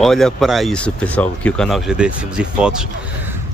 Olha para isso, pessoal, que o canal GD Filmes e Fotos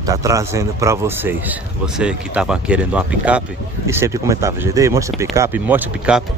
tá trazendo para vocês. Você que tava querendo uma picape e sempre comentava GD, mostra picape, mostra picape.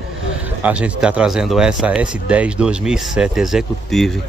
A gente tá trazendo essa S10 2007 Executive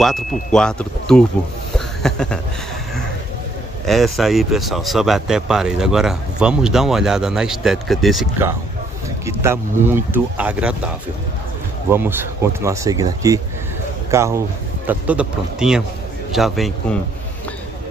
4x4 Turbo. essa aí, pessoal, sobe até parede. Agora vamos dar uma olhada na estética desse carro, que tá muito agradável. Vamos continuar seguindo aqui. Carro tá toda prontinha, já vem com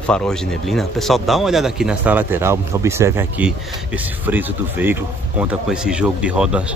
faróis de neblina. Pessoal, dá uma olhada aqui nessa lateral, observem aqui esse friso do veículo, conta com esse jogo de rodas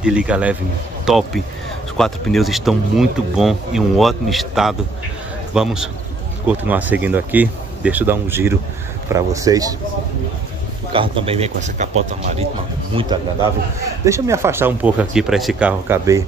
de liga leve top. Os quatro pneus estão muito bom em um ótimo estado. Vamos continuar seguindo aqui. Deixa eu dar um giro para vocês. O carro também vem com essa capota marítima muito agradável. Deixa eu me afastar um pouco aqui para esse carro caber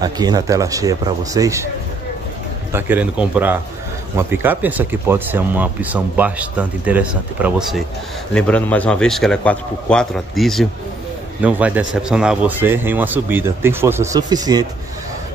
aqui na tela cheia para vocês. Tá querendo comprar uma picape, essa aqui pode ser uma opção bastante interessante para você. Lembrando mais uma vez que ela é 4x4 a diesel, não vai decepcionar você em uma subida. Tem força suficiente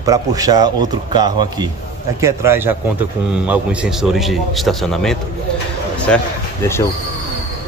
para puxar outro carro aqui. Aqui atrás já conta com alguns sensores de estacionamento, tá certo? Deixa eu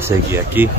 seguir aqui.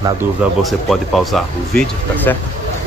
Na dúvida você pode pausar o vídeo, tá certo?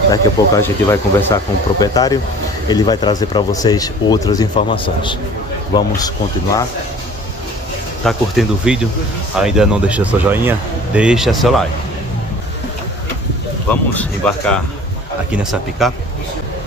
Daqui a pouco a gente vai conversar com o proprietário ele vai trazer para vocês outras informações. Vamos continuar. Tá curtindo o vídeo? Ainda não deixou seu joinha? Deixa seu like. Vamos embarcar aqui nessa picape.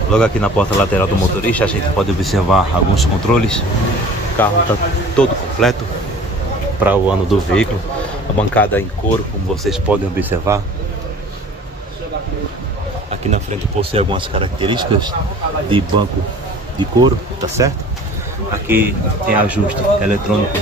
Logo aqui na porta lateral do motorista a gente pode observar alguns controles. O carro está todo completo para o ano do veículo. A bancada em couro, como vocês podem observar. Aqui na frente possui algumas características de banco de couro, tá certo? Aqui tem ajuste eletrônico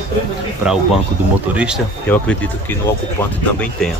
para o banco do motorista, que eu acredito que no ocupante também tenha.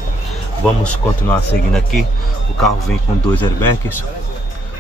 Vamos continuar seguindo aqui. O carro vem com dois airbags,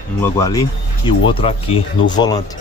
um logo ali e o outro aqui no volante.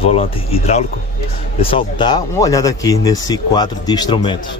Volante hidráulico. Pessoal, dá uma olhada aqui nesse quadro de instrumentos.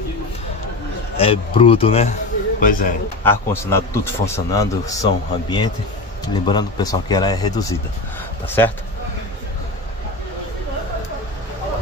É bruto, né? Pois é, ar-condicionado tudo funcionando, som ambiente. Lembrando pessoal que ela é reduzida, tá certo?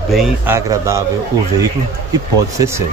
Bem agradável o veículo e pode ser seu.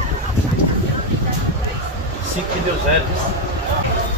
5 pneus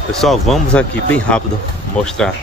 Pessoal, vamos aqui bem rápido mostrar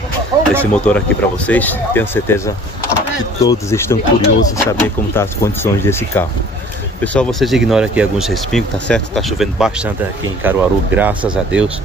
esse motor aqui para vocês. Tenho certeza que todos estão curiosos em saber como tá as condições desse carro. Pessoal, vocês ignoram aqui alguns respingos, tá certo? Tá chovendo bastante aqui em Caruaru, graças a Deus.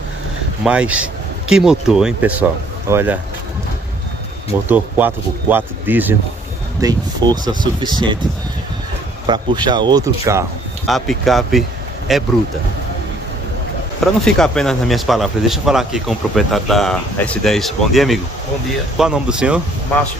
Mas que motor, hein, pessoal? Olha, motor 4x4 diesel tem força suficiente para puxar outro carro. A picape é bruta. Para não ficar apenas nas minhas palavras, deixa eu falar aqui com o proprietário da S10. Bom dia, amigo. Bom dia. Qual é o nome do senhor? Márcio.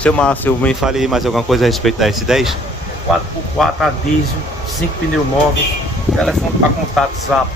Seu Márcio, me fale mais alguma coisa a respeito da S10? 4x4 a diesel, 5 pneus novos, telefone para contato zap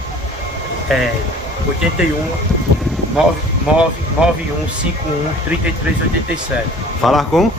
é 81 99151 3387. Falar com?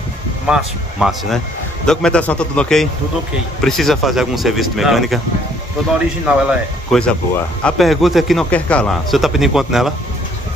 Márcio. Márcio, né? Documentação tá tudo ok? Tudo ok. Precisa fazer algum serviço de mecânica? Não, toda original ela é. Coisa boa. A pergunta é que não quer calar. O senhor tá pedindo quanto nela?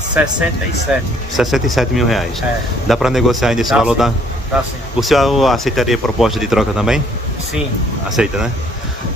67. 67 mil reais. É. Dá para negociar ainda esse Dá valor? sim. Dá? Dá sim. O senhor aceitaria proposta de troca também? Sim. Aceita, né?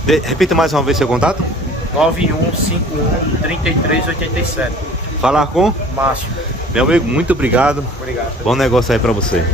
De... Repita mais uma vez seu contato. 9151 3387. Falar com? Márcio. Meu amigo, muito obrigado. Obrigado. Bom negócio aí pra você.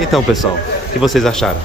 Então, pessoal, o que vocês acharam?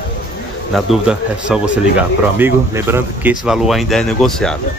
Na dúvida, é só você ligar para o amigo. Lembrando que esse valor ainda é negociável.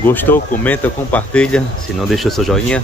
Gostou? Comenta, compartilha. Se não deixou seu joinha,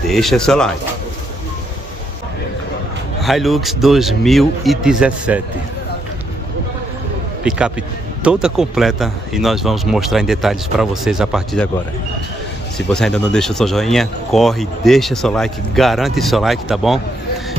deixa seu like. Hilux 2017. Picape toda completa e nós vamos mostrar em detalhes para vocês a partir de agora. Se você ainda não deixou seu joinha, corre, deixa seu like, garante seu like, tá bom?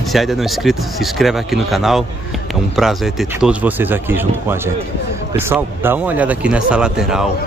Se ainda não é inscrito, se inscreve aqui no canal. É um prazer ter todos vocês aqui junto com a gente. Pessoal, dá uma olhada aqui nessa lateral.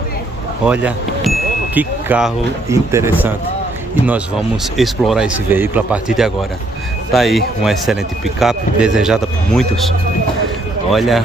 Olha que carro interessante. E nós vamos explorar esse veículo a partir de agora. Tá aí uma excelente picape, desejada por muitos. Olha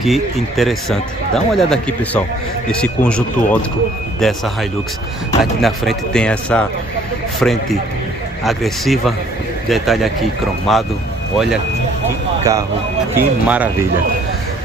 que interessante. Dá uma olhada aqui, pessoal, esse conjunto óptico dessa Hilux. Aqui na frente tem essa frente agressiva detalhe aqui cromado. Olha que carro, que maravilha.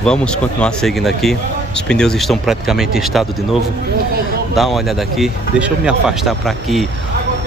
Vamos continuar seguindo aqui. Os pneus estão praticamente em estado de novo. Dá uma olhada aqui. Deixa eu me afastar para que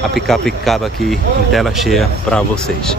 a picape cabe aqui em tela cheia para vocês.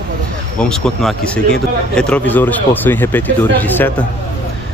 Vamos continuar aqui seguindo. Retrovisores possuem repetidores de seta.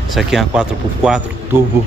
Isso aqui é uma 4x4 turbo.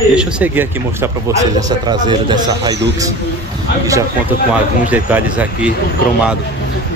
Deixa eu seguir aqui e mostrar para vocês essa traseira dessa Hilux. Que já conta com alguns detalhes aqui cromado.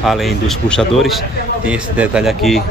Além dos puxadores, tem esse detalhe aqui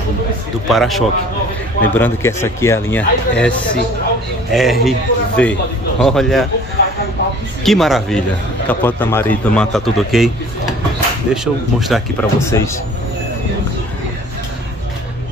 do para-choque. Lembrando que essa aqui é a linha SRV. Olha que maravilha. Capota marítima tá tudo ok. Deixa eu mostrar aqui para vocês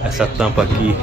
essa tampa aqui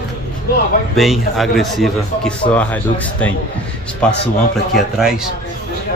bem agressiva que só a Hilux tem. Espaço amplo aqui atrás,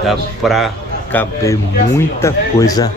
dá para caber muita coisa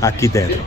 aqui dentro.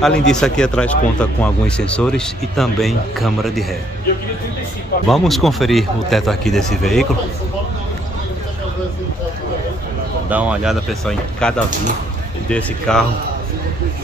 Além disso, aqui atrás conta com alguns sensores e também câmera de ré. Vamos conferir o teto aqui desse veículo. Dá uma olhada, pessoal, em cada view desse carro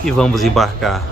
e vamos embarcar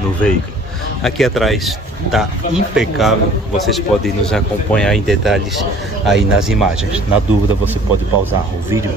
no veículo. Aqui atrás está impecável, vocês podem nos acompanhar em detalhes aí nas imagens. Na dúvida você pode pausar o vídeo.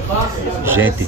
Gente,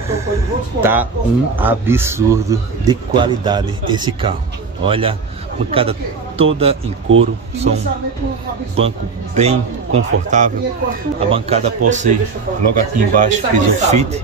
tá um absurdo de qualidade esse carro. Olha, bancada toda em couro, são um banco bem confortável. A bancada possui logo aqui embaixo fiz o fit,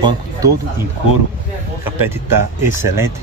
banco todo em couro, o capete está excelente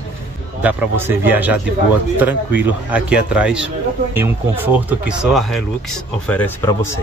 dá para você viajar de boa, tranquilo aqui atrás, em um conforto que só a Hilux oferece para você.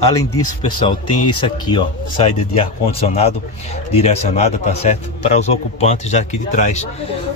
Além disso, pessoal, tem isso aqui, ó, saída de ar condicionado direcionada, tá certo? Para os ocupantes daqui de trás,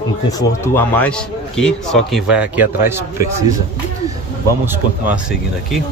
um conforto a mais que só quem vai aqui atrás precisa. Vamos continuar seguindo aqui,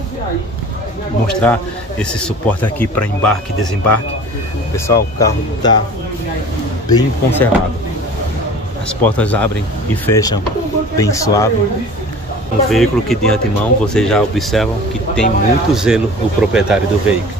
mostrar esse suporte aqui para embarque e desembarque. Pessoal, o carro tá bem conservado as portas abrem e fecham bem suave. Um veículo que de antemão vocês já observam que tem muito zelo o proprietário do veículo.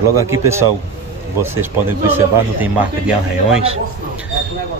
Logo aqui pessoal, vocês podem observar, não tem marca de arranhões.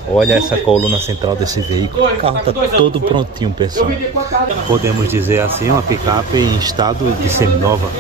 Olha essa coluna central desse veículo. O carro está todo prontinho, pessoal. Podemos dizer assim, uma picape em estado de seminova.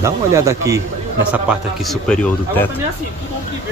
Dá uma olhada aqui nessa parte aqui superior do teto.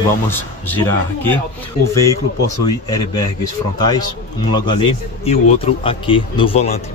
Vamos girar aqui. O veículo possui airbags frontais, um logo ali e o outro aqui no volante.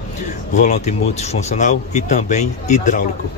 Volante multifuncional e também hidráulico.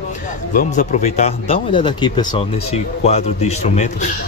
Vamos aproveitar, dá uma olhada aqui pessoal nesse quadro de instrumentos.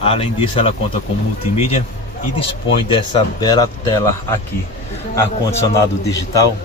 Além disso ela conta com multimídia e dispõe dessa bela tela aqui. Ar-condicionado digital,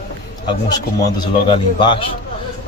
alguns comandos logo ali embaixo,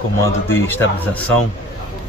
comando de estabilização,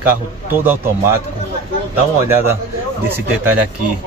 carro todo automático. Dá uma olhada nesse detalhe aqui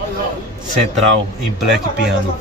central em black piano.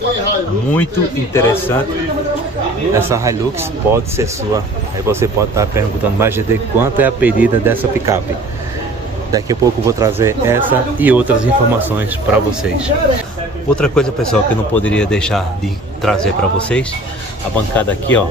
Muito interessante. Essa Hilux pode ser sua. Aí você pode estar perguntando mais de quanto é a pedida dessa picape. Daqui a pouco vou trazer essa e outras informações para vocês. Outra coisa, pessoal, que eu não poderia deixar de trazer para vocês, a bancada aqui, ó,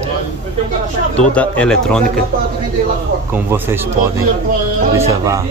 toda eletrônica, como vocês podem observar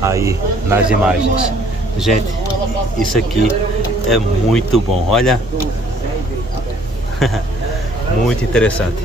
aí nas imagens. Gente, isso aqui é muito bom, olha. muito interessante.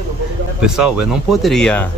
Pessoal, eu não poderia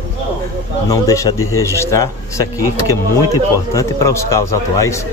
não deixar de registrar isso aqui, que é muito importante para os carros atuais,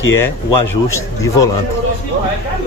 que é o ajuste de volante.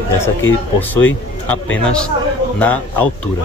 Essa aqui possui apenas na altura.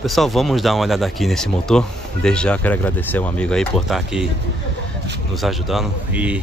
Pessoal, vamos dar uma olhada aqui nesse motor. Desde já quero agradecer um amigo aí por estar aqui nos ajudando e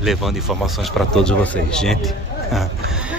levando informações para todos vocês. Gente,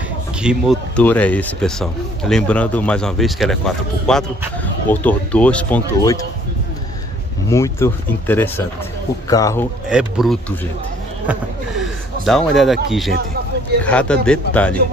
que motor é esse, pessoal? Lembrando mais uma vez que ela é 4x4, motor 2.8, muito interessante. O carro é bruto, gente. Dá uma olhada aqui, gente cada detalhe.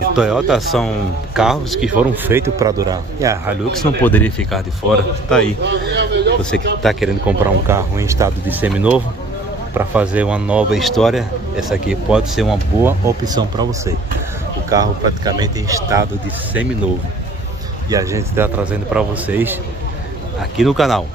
E Toyota são carros que foram feitos para durar. E a Hilux não poderia ficar de fora. Tá aí. Você que está querendo comprar um carro em estado de seminovo para fazer uma nova história, essa aqui pode ser uma boa opção para você. Carro praticamente em estado de seminovo. E a gente está trazendo para vocês aqui no canal.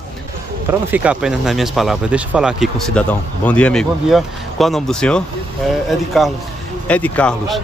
Para não ficar apenas nas minhas palavras, deixa eu falar aqui com o cidadão. Bom dia, amigo. Bom dia. Qual é o nome do senhor? É, é de Carlos. É de Carlos.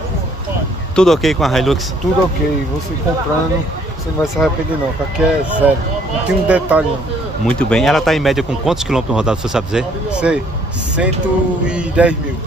Tudo ok com a Hilux? Tudo ok. Você comprando, você não vai se arrepender não, porque aqui é zero. Não tem um detalhe não. Muito bem. Ela está em média com quantos quilômetros rodados, você sabe dizer? Sei, 110 mil.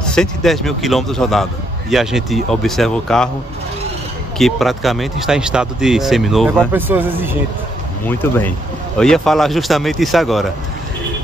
110 mil quilômetros rodados. E a gente observa o carro que praticamente está em estado de É, seminovo, é para né? pessoas exigentes. Muito bem. Eu ia falar justamente isso agora.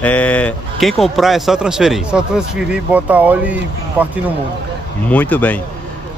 É, quem comprar é só transferir. Só transferir, botar óleo e partir no mundo. Muito bem.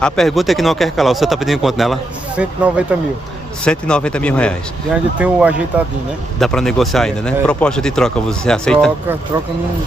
A pergunta é que não quer calar. Você está pedindo quanto nela? 190 mil. 190 mil reais. E ainda tem o ajeitadinho, né? Dá para negociar ainda, né? É. Proposta de troca, você aceita? Troca, troca em,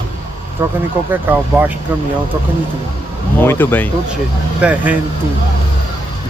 troca em qualquer carro, baixo, caminhão, troca em tudo. Muito Moto, bem. Todo jeito. Terreno, tudo.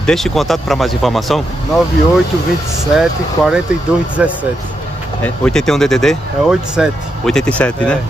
Deixe contato para mais informação. 98 27 42 17. É 81 DDD É 87. 87, né?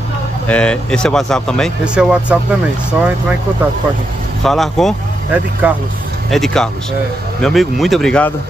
É, esse é o WhatsApp também. Esse é o WhatsApp também, só entrar em contato com a gente. Falar com É de Carlos. Ed Carlos. É. Meu amigo, muito obrigado.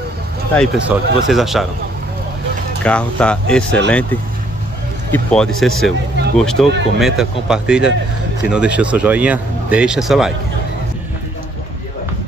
Tá aí, pessoal, o que vocês acharam? O carro tá excelente e pode ser seu. Gostou? Comenta, compartilha. Se não deixou seu joinha, deixa seu like.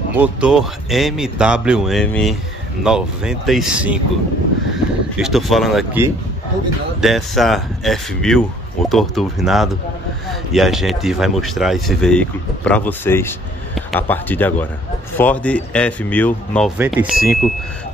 Motor MWM 95. Estou falando aqui dessa F1000 motor turbinado e a gente vai mostrar esse veículo para vocês a partir de agora. Ford F1000 95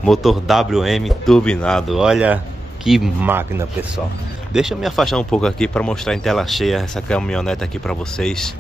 motor WM turbinado. Olha que máquina, pessoal. Deixa eu me afastar um pouco aqui para mostrar em tela cheia essa caminhonete aqui para vocês.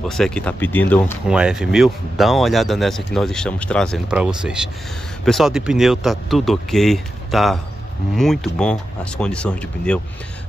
Você que está pedindo uma F1000, dá uma olhada nessa que nós estamos trazendo para vocês. Pessoal, de pneu tá tudo ok, tá muito bom as condições de pneu.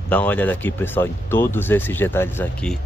Dá uma olhada aqui, pessoal, em todos esses detalhes aqui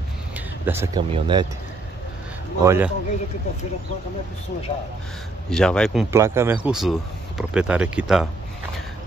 dessa caminhonete. Olha, já vai com placa Mercosul. O proprietário aqui tá,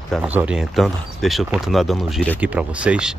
tá nos orientando. Deixa eu continuar dando um giro aqui para vocês.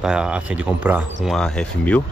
Tá a fim de comprar uma F1000.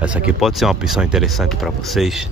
Essa aqui pode ser uma opção interessante para vocês.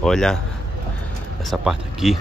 Olha essa parte aqui.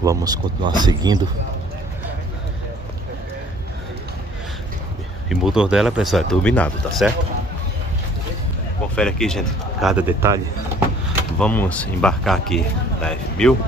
Vamos continuar seguindo. E o motor dela, pessoal, é turbinado, tá certo? Confere aqui, gente, cada detalhe. Vamos embarcar aqui na F1000.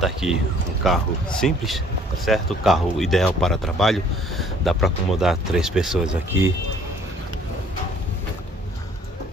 Tá aqui um carro simples, tá certo? Carro ideal para trabalho. Dá para acomodar três pessoas aqui.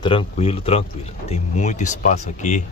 Tranquilo, tranquilo. Tem muito espaço aqui.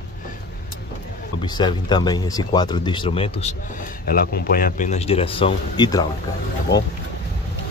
Observem também esse quadro de instrumentos. Ela acompanha apenas direção hidráulica, tá bom?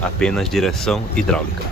Apenas direção hidráulica.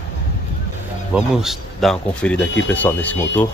Vamos dar uma conferida aqui, pessoal, nesse motor.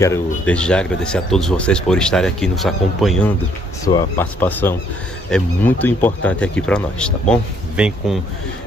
Quero desde já agradecer a todos vocês por estarem aqui nos acompanhando. Sua participação é muito importante aqui para nós, tá bom? Vem com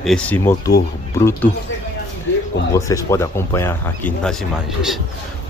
esse motor bruto, como vocês podem acompanhar aqui nas imagens.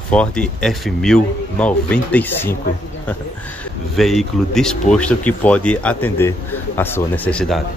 Ford F1000 95. Veículo disposto que pode atender a sua necessidade.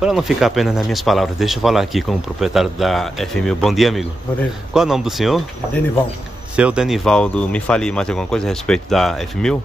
Para não ficar apenas nas minhas palavras, deixa eu falar aqui com o proprietário da F1000. Bom dia, amigo. Valeu. Qual é o nome do senhor? Denival. Seu Danivaldo, me fale mais alguma coisa a respeito da F1000?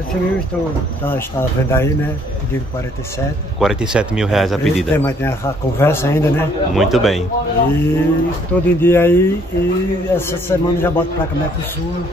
Esse mil estou, tá, está vendo aí, né? Pedindo 47. 47 mil reais a Tem, pedida. mas tem a, a conversa ainda, né? Muito bem. E todo dia aí, e essa semana já boto Mercosul.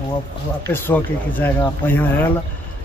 O, o, a pessoa que quiser apanhar ela,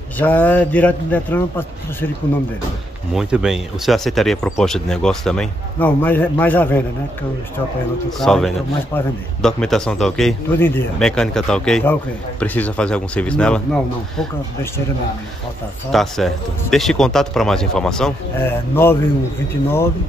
já é direto do Detran para transferir para o nome dele. Muito bem. O senhor aceitaria proposta de negócio também? Não, mais, mais a venda, né? Que eu estou apanhando outro carro, Só venda. então mais para vender. Documentação tá ok? Tudo em dia. Mecânica tá ok? Tá ok. Precisa fazer algum serviço Não, nela? não, não, pouca besteira mesmo. Falta só. Tá certo. Deixe contato para mais informação. É 9129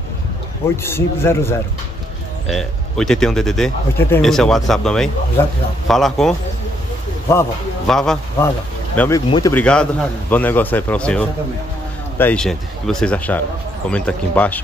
8500. É 81 DDD. 81 Esse é o WhatsApp também. Já, já. Falar com Vava, Vava. Vava. Meu amigo, muito obrigado. Bom negócio aí para o senhor. Tá aí, gente. O que vocês acharam? Comenta aqui embaixo.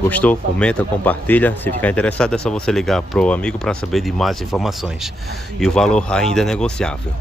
Gostou? Comenta, compartilha. Se ficar interessado, é só você ligar pro amigo para saber de mais informações. E o valor ainda é negociável.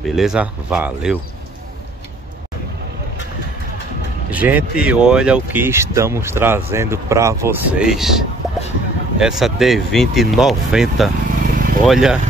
Beleza? Valeu! Gente, olha o que estamos trazendo para vocês. Essa D2090. Olha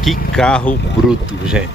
que carro bruto, gente.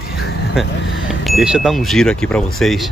Deixa eu dar um giro aqui para vocês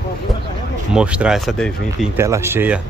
mostrar essa D20 em tela cheia.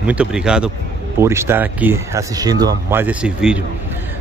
Muito obrigado por estar aqui assistindo a mais esse vídeo.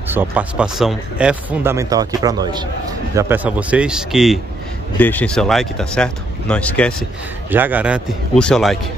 Sua participação é fundamental aqui para nós. Já peço a vocês que deixem seu like, tá certo? Não esquece, já garante o seu like.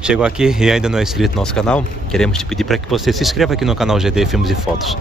Chegou aqui e ainda não é inscrito no nosso canal, queremos te pedir para que você se inscreva aqui no canal GD Filmes e Fotos.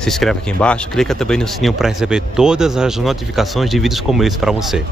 Se inscreve aqui embaixo, clica também no sininho para receber todas as notificações de vídeos como esse para você.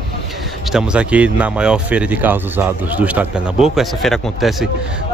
Estamos aqui na maior feira de carros usados do estado de Pernambuco. Essa feira acontece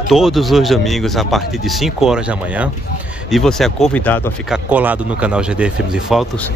todos os domingos a partir de 5 horas da manhã. E você é convidado a ficar colado no canal GD Filmes e Fotos,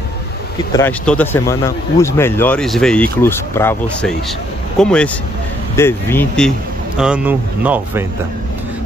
que traz toda semana os melhores veículos para vocês. Como esse D20 ano 90.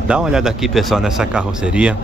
Dá uma olhada aqui, pessoal, nessa carroceria.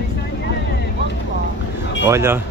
Olha,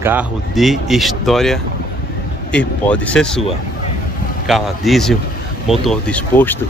carro de história e pode ser sua carro a diesel, motor disposto.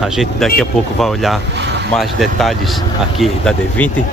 A gente daqui a pouco vai olhar mais detalhes aqui da D20.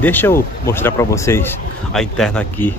Deixa eu mostrar para vocês a interna aqui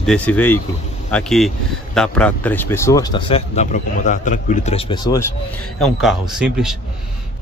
desse veículo. Aqui dá para três pessoas, tá certo? Dá para acomodar tranquilo três pessoas. É um carro simples,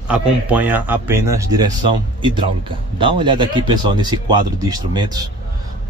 acompanha apenas direção hidráulica. Dá uma olhada aqui, pessoal, nesse quadro de instrumentos.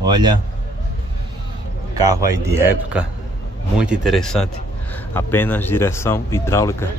Olha, carro aí de época, muito interessante apenas direção hidráulica.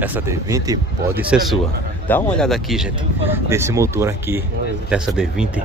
Essa D20 pode ser sua. Dá uma olhada aqui, gente, nesse motor aqui dessa D20.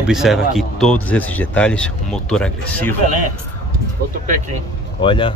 Observa aqui todos esses detalhes. Um motor agressivo. Motor Pequim. Olha,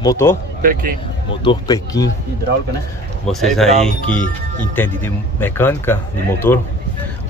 motor? Pequim. Motor Pequim. Hidráulica, né? Vocês é aí que entendem de mecânica de motor,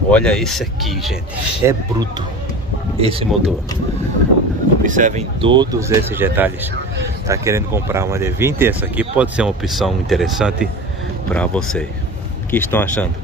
olha esse aqui, gente. É bruto esse motor. Observem todos esses detalhes. Tá querendo comprar uma D20? Essa aqui pode ser uma opção interessante para você. O que estão achando?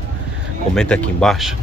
Comenta aqui embaixo.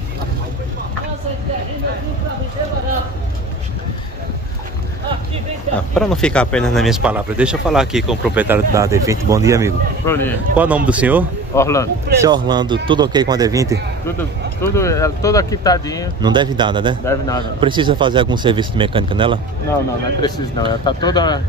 Ah, para não ficar apenas nas minhas palavras, deixa eu falar aqui com o proprietário da D20. Bom dia, amigo. Bom dia. Qual é o nome do senhor? Orlando. Seu Orlando, tudo ok com a D20? Tudo, tudo, é, tudo aquitadinho. Não deve nada, né? Deve nada. Precisa fazer algum serviço de mecânica nela? Não, não, não é preciso não. Ela tá toda,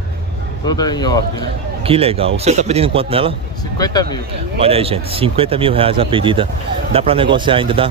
toda em ordem, né? Que legal. Você tá pedindo quanto nela? 50 mil. Olha aí, gente. 50 mil reais a pedida. Dá para negociar ainda, dá?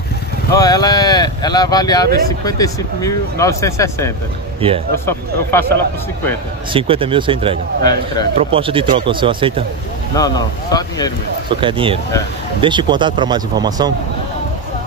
Ó, ela é, ela é avaliada em 55.960. Yeah. Eu, só, eu faço ela por 50. 50 mil você entrega. É, entrega. Proposta de troca, o senhor aceita? Não, não. Só dinheiro mesmo. Só quer dinheiro? É. Deixe contato para mais informação.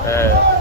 É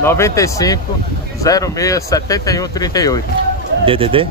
95 06 71 38. DDD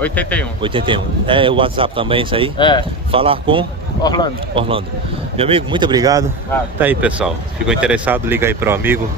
81. 81. É o WhatsApp também, isso aí? É, Falar com Orlando. Orlando. Meu amigo, muito obrigado. Nada. Tá aí, pessoal. Ficou interessado? Liga aí pro amigo.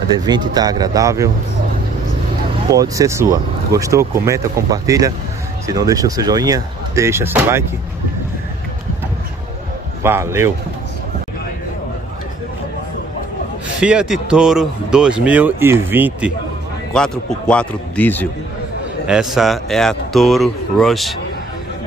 A D20 tá agradável. Pode ser sua. Gostou? Comenta, compartilha. Se não deixa o seu joinha, deixa seu like. Valeu! Fiat Toro 2020 4x4 diesel. Essa é a Toro Rush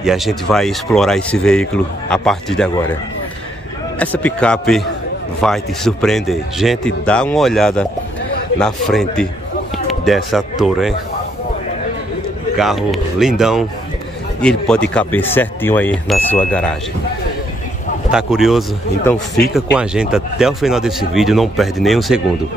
e a gente vai explorar esse veículo a partir de agora. Essa picape vai te surpreender. Gente, dá uma olhada na frente dessa Toro, hein? Carro lindão e ele pode caber certinho aí na sua garagem. Tá curioso? Então fica com a gente até o final desse vídeo, não perde nem um segundo.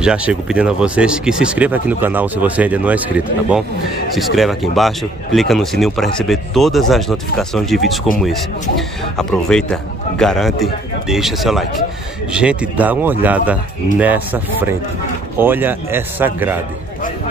Já chego pedindo a vocês que se inscreva aqui no canal se você ainda não é inscrito, tá bom? Se inscreva aqui embaixo, clica no sininho para receber todas as notificações de vídeos como esse. Aproveita, garante, deixa seu like. Gente, dá uma olhada nessa frente. Olha essa grade.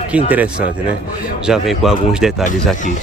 Que interessante, né? Já vem com alguns detalhes aqui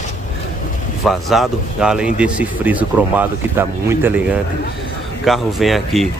vazado, além desse friso cromado que está muito elegante. O carro vem aqui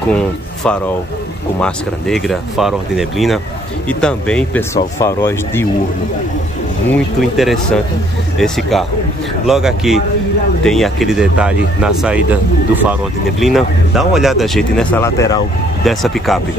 com farol com máscara negra, farol de neblina e também, pessoal, faróis diurno. Muito interessante esse carro. Logo aqui tem aquele detalhe na saída do farol de neblina. Dá uma olhada, gente, nessa lateral dessa picape.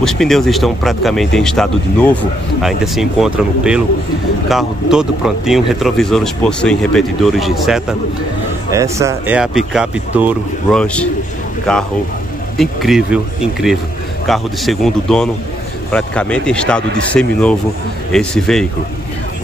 Os pneus estão praticamente em estado de novo, ainda se encontram no pelo. Carro todo prontinho, retrovisores possuem repetidores de seta. Essa é a picape Toro Rush, carro incrível, incrível. Carro de segundo dono, praticamente em estado de seminovo esse veículo.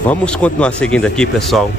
Vamos continuar seguindo aqui, pessoal.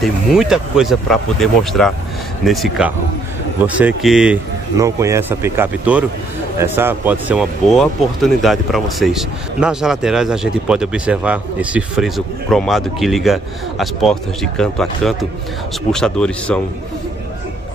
Tem muita coisa para poder mostrar nesse carro. Você que não conhece a picape Toro, essa pode ser uma boa oportunidade para vocês. Nas laterais a gente pode observar esse friso cromado que liga as portas de canto a canto. Os puxadores são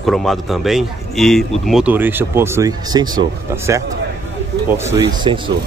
cromado também e o motorista possui sensor, tá certo? Possui sensor.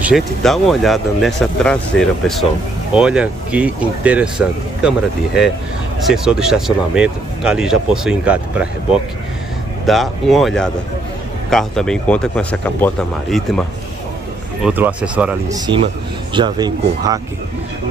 Gente, dá uma olhada nessa traseira, pessoal. Olha que interessante. Câmera de ré, sensor de estacionamento. Ali já possui engate para reboque. Dá uma olhada. O carro também conta com essa capota marítima. Outro acessório ali em cima. Já vem com rack.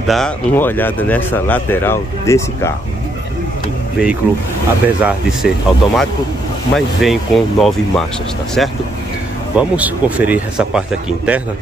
Dá uma olhada nessa lateral desse carro. O veículo, apesar de ser automático, mas vem com nove marchas, tá certo? Vamos conferir essa parte aqui interna.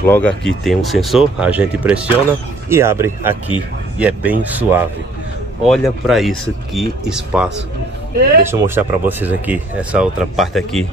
Logo aqui tem um sensor, a gente pressiona e abre aqui e é bem suave. Olha para isso que espaço. Deixa eu mostrar para vocês aqui essa outra parte aqui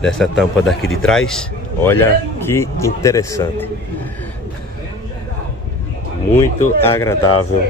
dessa tampa daqui de trás. Olha que interessante. Muito agradável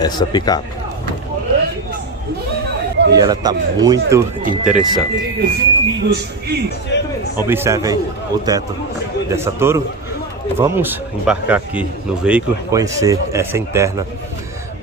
essa picape. E ela tá muito interessante. Observem o teto dessa Toro. Vamos embarcar aqui no veículo, conhecer essa interna.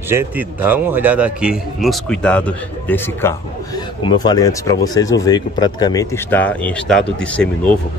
Gente, dá uma olhada aqui nos cuidados desse carro. Como eu falei antes para vocês, o veículo praticamente está em estado de seminovo.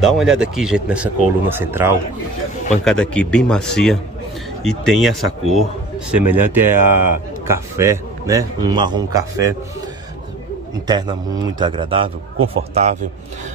Dá uma olhada aqui, gente, nessa coluna central. Bancada aqui bem macia e tem essa cor semelhante a café, né? Um marrom café interna muito agradável, confortável.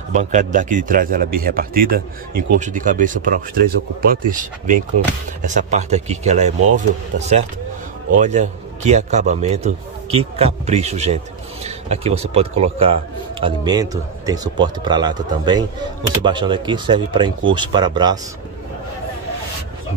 A bancada daqui de trás ela é bem repartida, encosto de cabeça para os três ocupantes. Vem com essa parte aqui que ela é móvel, tá certo? Olha que acabamento, que capricho, gente. Aqui você pode colocar alimento, tem suporte para lata também. Você baixando aqui serve para encosto para braço.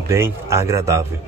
Bem agradável.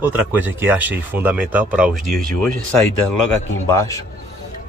Outra coisa que achei fundamental para os dias de hoje é saída logo aqui embaixo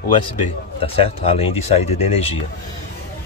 USB, tá certo? Além de saída de energia.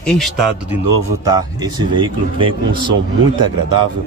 Em estado de novo tá esse veículo, vem com um som muito agradável.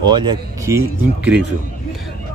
Olha que incrível.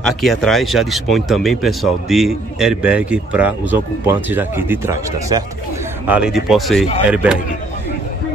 Aqui atrás já dispõe também, pessoal, de airbag para os ocupantes daqui de trás, tá certo? Além de possuir airbag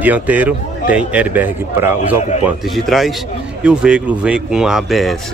dianteiro, tem airbag para os ocupantes de trás e o veículo vem com ABS.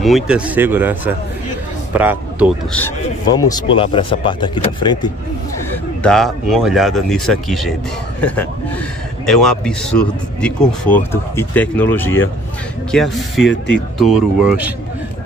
Muita segurança para todos. Vamos pular para essa parte aqui da frente. Dá uma olhada nisso aqui, gente. é um absurdo de conforto e tecnologia que a Fiat Toro Rush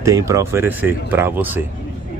tem para oferecer para você.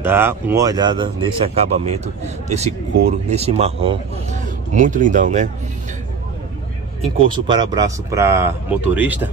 Dá uma olhada nesse acabamento, nesse couro, nesse marrom, muito lindão, né? Encosto para braço para motorista,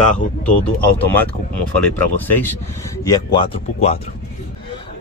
carro todo automático, como eu falei para vocês, e é 4x4.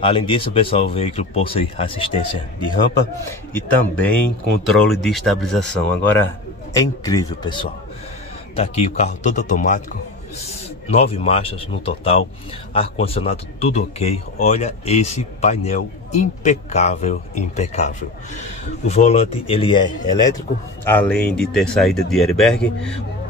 Além disso, pessoal, o veículo possui assistência de rampa e também controle de estabilização. Agora é incrível, pessoal. Tá aqui o carro todo automático, nove marchas no total, ar condicionado tudo ok. Olha esse painel impecável, impecável. O volante ele é elétrico, além de ter saída de airbag,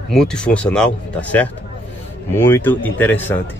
multifuncional, tá certo? Muito interessante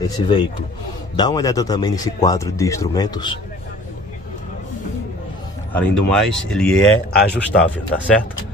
esse veículo. Dá uma olhada também nesse quadro de instrumentos. Além do mais, ele é ajustável, tá certo?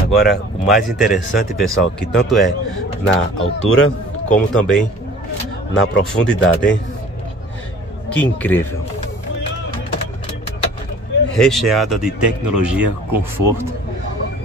Agora, o mais interessante, pessoal, que tanto é na altura como também na profundidade, hein? Que incrível! Recheada de tecnologia, conforto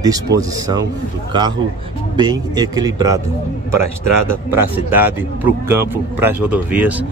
disposição do carro bem equilibrado para a estrada, para a cidade, para o campo, para as rodovias.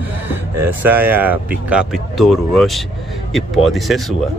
Essa é a picape Toro Rush e pode ser sua.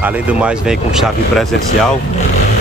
Além do mais, vem com chave presencial.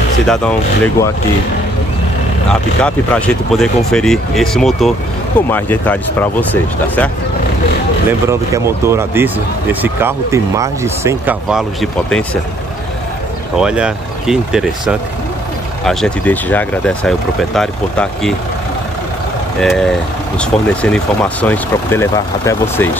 O cidadão ligou aqui a picape para a gente poder conferir esse motor com mais detalhes para vocês, tá certo? Lembrando que é motor a diesel, esse carro tem mais de 100 cavalos de potência. Olha que interessante. A gente desde já agradece aí o proprietário por estar aqui é, nos fornecendo informações para poder levar até vocês.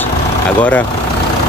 Agora,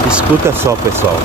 escuta só, pessoal.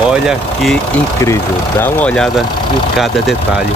Olha que incrível. Dá uma olhada em cada detalhe.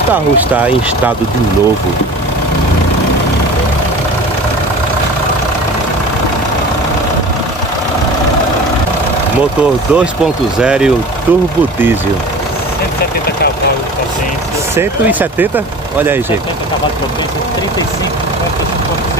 O carro está em estado de novo. Motor 2.0 turbo diesel. 170 cavalos de potência. 170? Olha aí, gente. 70 cavalos de potência, 35 pontos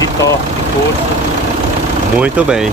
de torque, de força. Muito bem.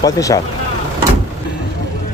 Pode fechar.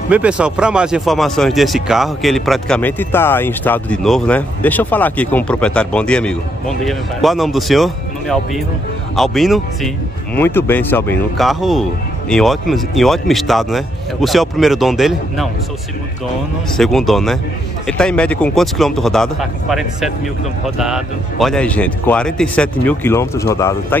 Bem, pessoal, para mais informações desse carro, que ele praticamente está em estado de novo, né? Deixa eu falar aqui com o proprietário. Bom dia, amigo. Bom dia, meu pai. Qual é o nome do senhor? Meu nome é Albino. Albino? Sim. Muito bem, seu Albino. Um carro em ótimo, em ótimo estado, né? É o o senhor é o primeiro dono dele? Não, eu sou o segundo dono. Segundo dono, né? Ele está em média com quantos quilômetros rodados? Tá com 47 mil quilômetros rodados. Olha aí, gente, 47 mil quilômetros rodados. Tá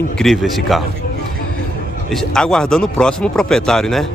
incrível esse carro. Aguardando o próximo proprietário, né?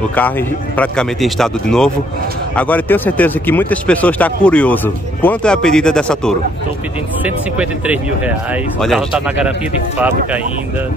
O carro praticamente em estado de novo. Agora tenho certeza que muitas pessoas estão curioso. Quanto é a pedida dessa Toro? Estou pedindo 153 mil reais. Olha o carro está na garantia de fábrica ainda.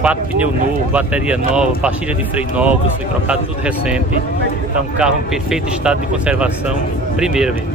Quatro pneus novos, bateria nova, pastilha de freio novos, foi trocado tudo recente. Então, um carro em perfeito estado de conservação, primeira vez.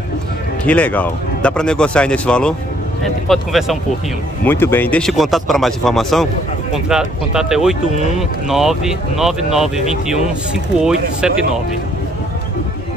Que legal. Dá para negociar aí nesse valor? A gente pode conversar um pouquinho. Muito bem. Deixe contato para mais informação. O o contato é 819-9921-5879.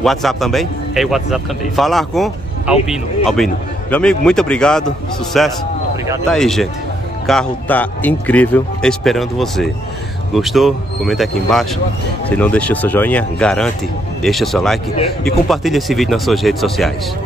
WhatsApp também. É o WhatsApp também. Falar com Albino. Albino. Meu amigo, muito obrigado. Sucesso. Obrigado. Tá aí, gente. Carro tá incrível, esperando você. Gostou? Comenta aqui embaixo. Se não deixou seu joinha, garante, deixa seu like e compartilha esse vídeo nas suas redes sociais.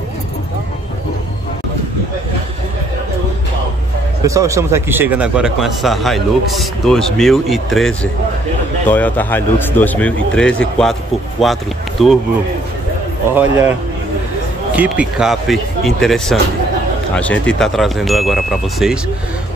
Pessoal, estamos aqui chegando agora com essa Hilux 2013. Toyota Hilux 2013 4x4 Turbo. Olha que picape interessante. A gente está trazendo agora para vocês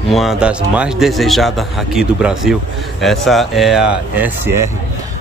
uma das mais desejadas aqui do Brasil. Essa é a SR.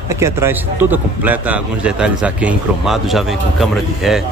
Aqui atrás toda completa, alguns detalhes aqui em cromado, já vem com câmera de ré,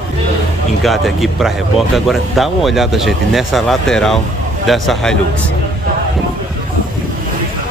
engate aqui para reboque. Agora dá uma olhada, gente, nessa lateral dessa Hilux.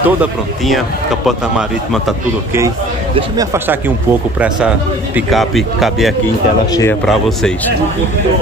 Toda prontinha, capota marítima tá tudo ok. Deixa eu me afastar aqui um pouco para essa picape caber aqui em tela cheia para vocês.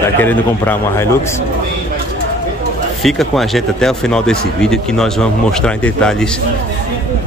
Tá querendo comprar uma Hilux? Fica com a gente até o final desse vídeo que nós vamos mostrar em detalhes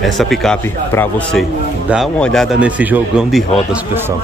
essa picape para você. Dá uma olhada nesse jogão de rodas, pessoal.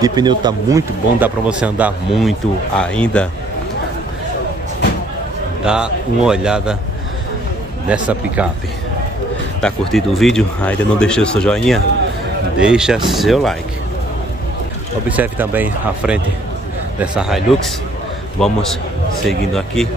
De pneu tá muito bom, dá para você andar muito ainda. Dá uma olhada nessa picape. Tá curtindo o vídeo? Ainda não deixou seu joinha? Deixa seu like. Observe também a frente dessa Hilux. Vamos seguindo aqui.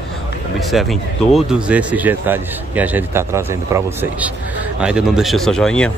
Observem todos esses detalhes que a gente está trazendo para vocês. Ainda não deixou seu joinha?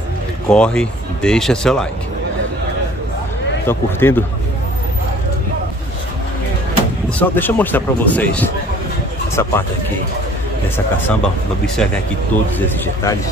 Corre, deixa seu like. Estão curtindo? Pessoal, deixa eu mostrar para vocês essa parte aqui dessa caçamba. Observem aqui todos esses detalhes.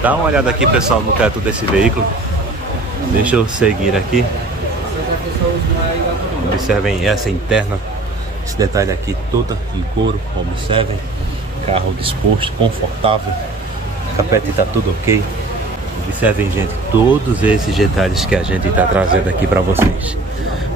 Dá uma olhada aqui, pessoal, no teto desse veículo. Deixa eu seguir aqui. Observem essa interna. Esse detalhe aqui toda em couro. Observem. Carro disposto, confortável. Capete está tudo ok. Observem, gente, todos esses detalhes que a gente está trazendo aqui para vocês.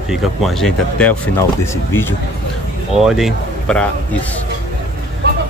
Fica com a gente até o final desse vídeo. Olhem para isso.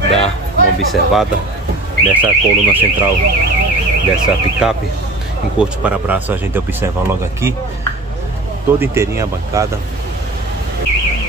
Dá uma observada nessa coluna central dessa picape. Encosto para braço a gente observa logo aqui. Toda inteirinha a bancada.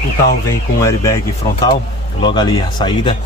O carro vem com um airbag frontal, logo ali a saída.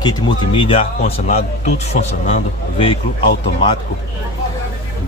Kit multimídia, ar-condicionado, tudo funcionando. Veículo automático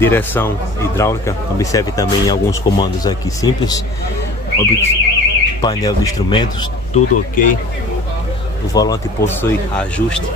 direção hidráulica. Observe também alguns comandos aqui simples. Painel de instrumentos, tudo ok. O volante possui ajuste,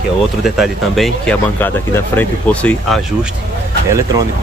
que é outro detalhe também, que a bancada aqui da frente possui ajuste eletrônico.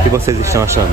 O que vocês estão achando?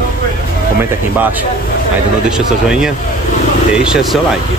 Comenta aqui embaixo. Ainda não deixou seu joinha? Deixa seu like.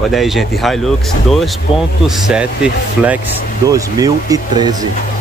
Olha aí, gente, Hilux 2.7 Flex 2013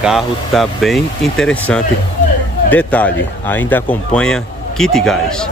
carro tá bem interessante. Detalhe, ainda acompanha kit gás.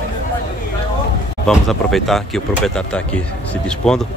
Vamos aproveitar que o proprietário está aqui se dispondo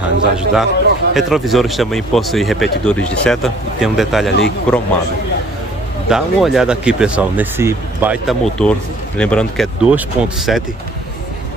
a nos ajudar. Retrovisores também possuem repetidores de seta e tem um detalhe ali cromado. Dá uma olhada aqui, pessoal, nesse baita motor. Lembrando que é 2.7.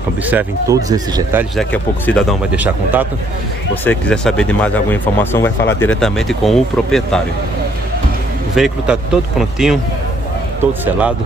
Observem todos esses detalhes. Daqui a pouco o cidadão vai deixar contato. Se você quiser saber de mais alguma informação, vai falar diretamente com o proprietário. O veículo está todo prontinho, todo selado.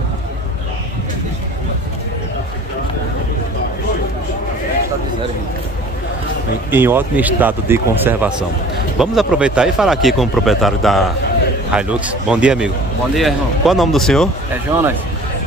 Em ótimo estado de conservação. Vamos aproveitar e falar aqui com o proprietário da Hilux. Bom dia, amigo. Bom dia, irmão. Qual é o nome do senhor? É Jonas.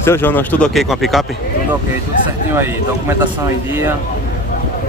Seu Jonas, tudo ok com a picape? Tudo ok, tudo certinho aí. Documentação em dia.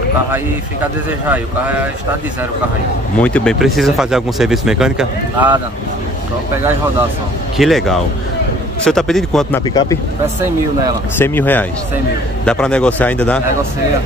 O carro aí fica a desejar aí. O carro é estado de zero o carro aí. Muito bem. Precisa fazer algum serviço mecânica? Nada. Só pegar e rodar só. Que legal. O senhor tá pedindo quanto na picape? Peça 100 mil nela. 100 mil reais. 100 mil. Dá para negociar ainda, dá? Negocia.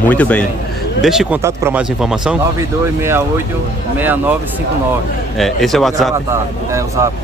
Muito bem. Deixe contato para mais informação. 9268-6959. É, esse é o WhatsApp. Gravatar. É, o zap.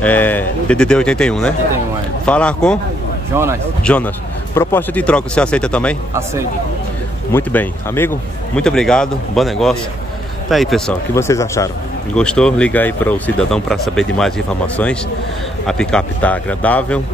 É DDD 81, né? Tem um aí. Falar com Jonas, Jonas. Proposta de troca, você aceita também? aceite. Muito bem. Amigo, muito obrigado. Bom negócio. Tá aí, pessoal. O que vocês acharam? Gostou? Liga aí para o cidadão para saber de mais informações. A picape tá agradável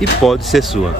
e pode ser sua.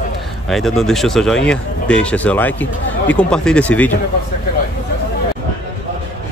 Ainda não deixou seu joinha? Deixa seu like e compartilhe esse vídeo.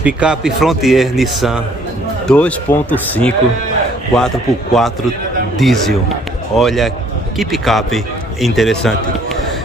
Picape Frontier Nissan 2.5 4x4 diesel. Olha que picape interessante.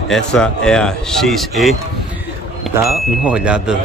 Essa é a XE. Dá uma olhada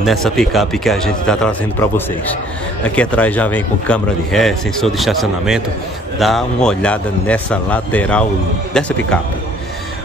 nessa picape que a gente está trazendo para vocês. Aqui atrás já vem com câmera de ré, sensor de estacionamento. Dá uma olhada nessa lateral dessa picape.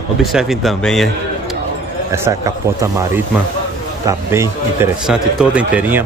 Observem também é, essa capota marítima tá bem interessante, toda inteirinha.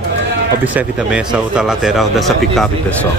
Observe também essa outra lateral dessa picape, pessoal.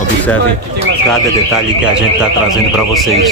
Observem cada detalhe que a gente está trazendo para vocês.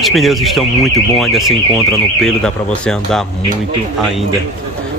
Os pneus estão muito bons, ainda se encontram no pelo, dá para você andar muito ainda.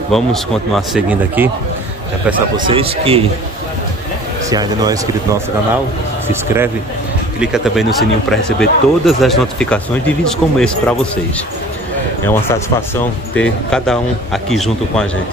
Vamos continuar seguindo aqui. Já peço a vocês que se ainda não é inscrito no nosso canal, se inscreve, clica também no sininho para receber todas as notificações de vídeos como esse para vocês. É uma satisfação ter cada um aqui junto com a gente.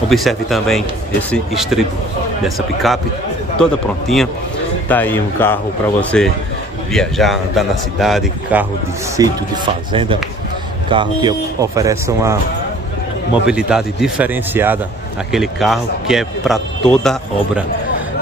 Observe também esse estribo dessa picape, toda prontinha. Tá aí um carro para você viajar, andar na cidade, carro de sítio, de fazenda, carro que oferece uma mobilidade diferenciada, aquele carro que é para toda obra.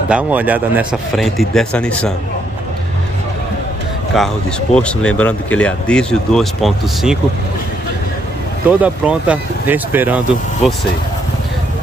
Dá uma olhada nessa frente dessa Nissan. Carro disposto, lembrando que ele é a diesel 2.5 toda pronta esperando você.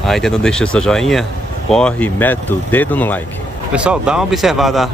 Ainda não deixou seu joinha? Corre, mete o dedo no like. Pessoal, dá uma observada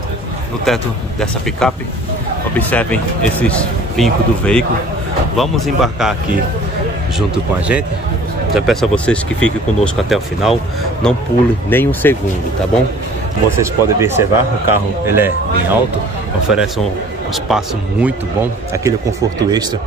no teto dessa picape. Observem esses vincos do veículo. Vamos embarcar aqui junto com a gente. Já peço a vocês que fiquem conosco até o final. Não pule nem um segundo, tá bom? Como vocês podem observar, o carro ele é bem alto, oferece um espaço muito bom, aquele conforto extra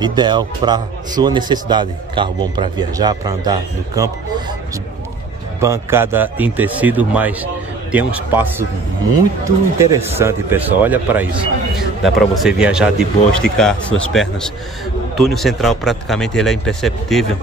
ideal para sua necessidade. Carro bom para viajar, para andar no campo. Bancada em tecido, mas tem um espaço muito interessante, pessoal. Olha para isso. Dá para você viajar de boa, esticar suas pernas. Túnel central praticamente ele é imperceptível.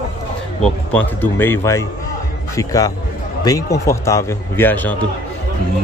O ocupante do meio vai ficar bem confortável viajando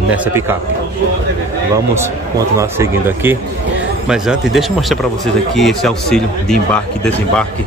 nessa picape. Vamos continuar seguindo aqui. Mas antes, deixa eu mostrar para vocês aqui esse auxílio de embarque e desembarque.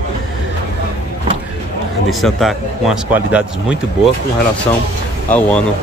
A Nissan está com as qualidades muito boas com relação ao ano.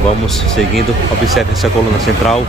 Vamos seguindo. Observe essa coluna central.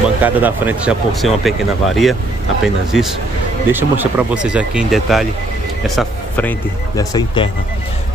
Bancada da frente já possui uma pequena varia, apenas isso. Deixa eu mostrar para vocês aqui em detalhe essa frente dessa interna.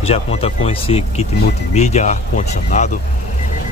Já conta com esse kit multimídia, ar condicionado.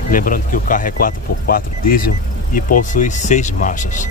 Lembrando que o carro é 4x4 diesel e possui seis marchas.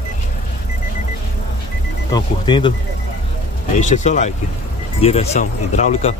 Estão curtindo? Deixe seu like. Direção hidráulica.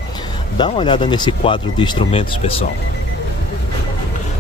Dá uma olhada nesse quadro de instrumentos, pessoal.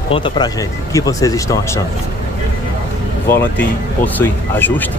Conta pra gente o que vocês estão achando. Volante possui ajuste.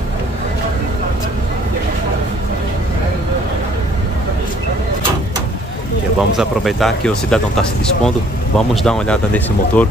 E vamos aproveitar que o cidadão está se dispondo. Vamos dar uma olhada nesse motor.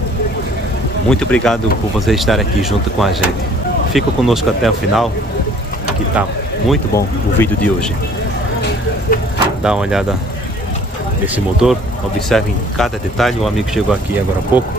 Muito obrigado por você estar aqui junto com a gente. Fica conosco até o final, que tá muito bom o vídeo de hoje. Dá uma olhada nesse motor, observem cada detalhe. O amigo chegou aqui agora há pouco.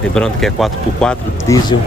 Lembrando que é 4x4 diesel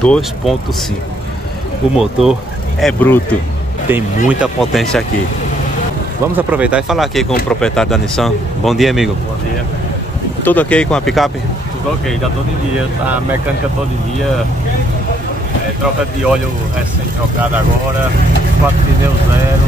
2.5. O motor é bruto, tem muita potência aqui. Vamos aproveitar e falar aqui com o proprietário da Nissan. Bom dia, amigo. Bom dia. Tudo ok com a picape? Tudo ok, já todo dia, a mecânica todo dia, é, troca de óleo recém trocada agora, quatro pneus zero,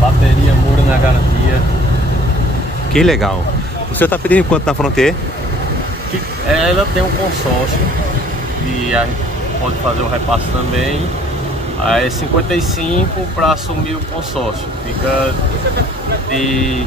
bateria mura na garantia. Que legal. O senhor está pedindo quanto na Frontier? Que ela tem um consórcio e a gente pode fazer o repasse também. Aí é 55 para assumir o consórcio. Fica de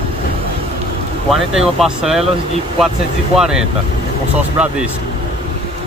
41 parcelas de 440, consórcio Bradesco.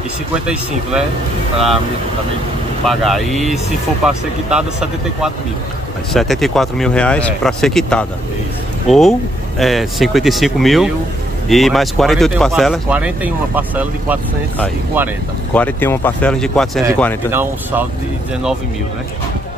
E 55, né? Para também pagar. E se for para ser quitada, 74 mil. 74 mil reais É. para ser quitada. Isso. Ou é, 55 mil, e mais 48 41 parcelas. 41 parcelas de 440. 41 parcelas de É, 440. que dá um saldo de 19 mil, né?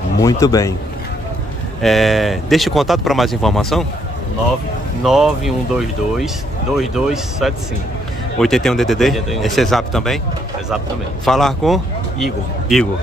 Muito bem. É, deixa o contato para mais informação. 9 9122 2275. 81 DDD. 81. Esse é zap também. Exatamente. Falar com Igor. Igor.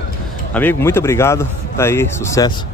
Amigo, muito obrigado. Tá aí, sucesso.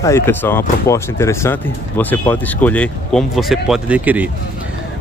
Tá aí, pessoal, uma proposta interessante. Você pode escolher como você pode adquirir.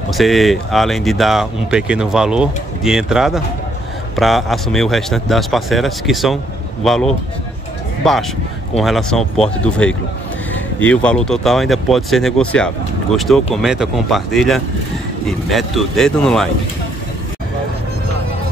Você, além de dar um pequeno valor de entrada para assumir o restante das parcelas, que são valor baixo com relação ao porte do veículo. E o valor total ainda pode ser negociável. Gostou? Comenta, compartilha e mete o dedo no like.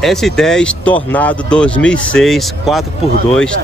S10 Tornado 2006 4x2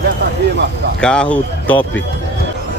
carro top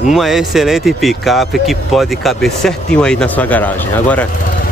uma excelente picape que pode caber certinho aí na sua garagem agora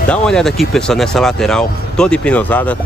dá uma olhada aqui pessoal nessa lateral toda empinosada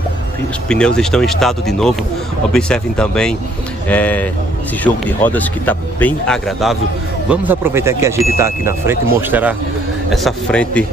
os pneus estão em estado de novo observem também é, esse jogo de rodas que está bem agradável vamos aproveitar que a gente está aqui na frente e mostrar essa frente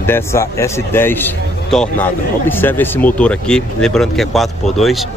dessa S10 Tornado. Observe esse motor aqui, lembrando que é 4x2.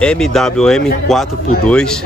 MWM 4x2.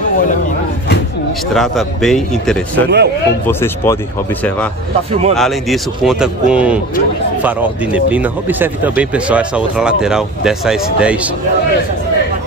Estrada bem interessante, como vocês podem observar. Além disso, conta com farol de neblina. Observe também, pessoal, essa outra lateral dessa S10.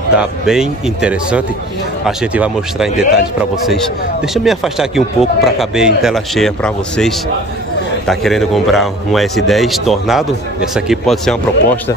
Tá bem interessante. A gente vai mostrar em detalhes para vocês. Deixa eu me afastar aqui um pouco para caber em tela cheia para vocês. Tá querendo comprar um S10 Tornado? Essa aqui pode ser uma proposta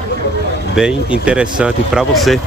bem interessante para você.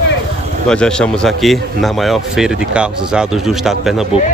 Nós já estamos aqui na maior feira de carros usados do estado de Pernambuco.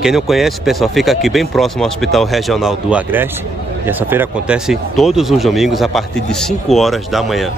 Quem não conhece, pessoal, fica aqui bem próximo ao Hospital Regional do Agreste. E essa feira acontece todos os domingos a partir de 5 horas da manhã.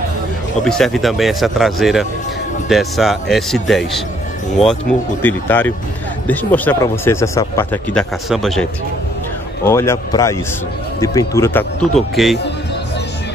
Observe também essa traseira dessa S10. Um ótimo utilitário. Deixa eu mostrar para vocês essa parte aqui da caçamba, gente. Olha para isso. De pintura tá tudo ok.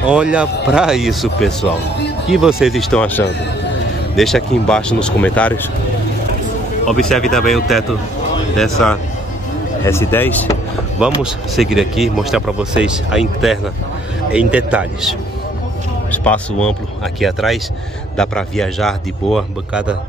Olha para isso, pessoal. O que vocês estão achando? Deixa aqui embaixo nos comentários. Observe também o teto dessa S10. Vamos seguir aqui, mostrar para vocês a interna em detalhes. Espaço amplo aqui atrás, dá para viajar de boa, bancada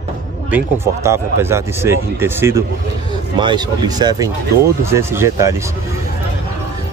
bem confortável, apesar de ser em tecido. Mas observem todos esses detalhes.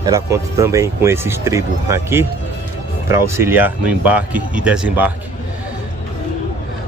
Ela conta também com esse estribo aqui para auxiliar no embarque e desembarque.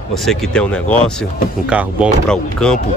Você que tem um negócio, um carro bom para o campo,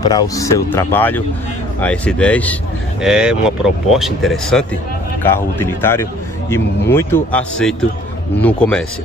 para o seu trabalho, a S10 é uma proposta interessante, carro utilitário e muito aceito no comércio.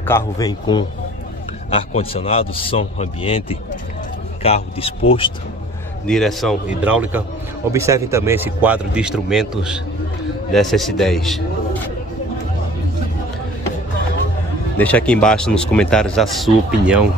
O carro vem com ar-condicionado, som ambiente, carro disposto, direção hidráulica. Observem também esse quadro de instrumentos dessa S10. Deixa aqui embaixo nos comentários a sua opinião.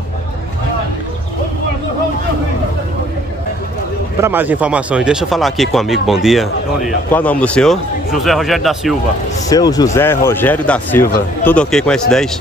Para mais informações, deixa eu falar aqui com o amigo. Bom dia. Bom dia. Qual é o nome do senhor? José Rogério da Silva. Seu José Rogério da Silva. Tudo ok com S10?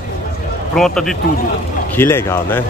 Pronta de tudo. Que legal, né?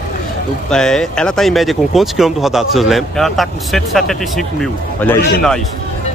É, ela tá em média com quantos quilômetros rodados, vocês lembram? Ela tá com 175 mil. Olha aí, originais.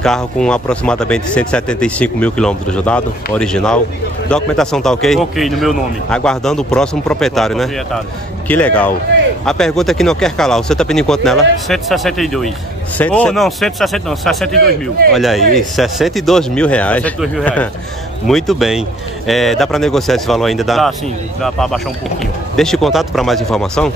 Carro com aproximadamente 175 mil quilômetros rodados, original. Documentação tá ok? Ok, no meu nome. Aguardando o próximo proprietário, né? Proprietário. Que legal. A pergunta que não quer calar, você tá pedindo quanto nela? 162. Cento- Ou não, 160 não, 62 mil. Olha aí, 62 mil reais. 62 mil reais. Muito bem. É, dá para negociar esse valor ainda? Dá? Dá sim, dá pra baixar um pouquinho. Deixe contato para mais informação.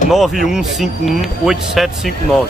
91518759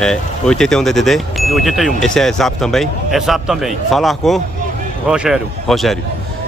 É 81 DDD. do 81. Esse é Zap também. É zap também. Falar com Rogério, Rogério.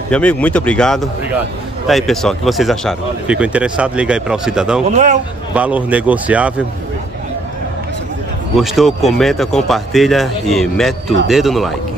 Meu amigo, muito obrigado. obrigado. Tá aí, pessoal, o que vocês acharam? Ficou interessado? Liga aí para o cidadão. Manuel. Valor negociável. Gostou? Comenta, compartilha e mete o dedo no like.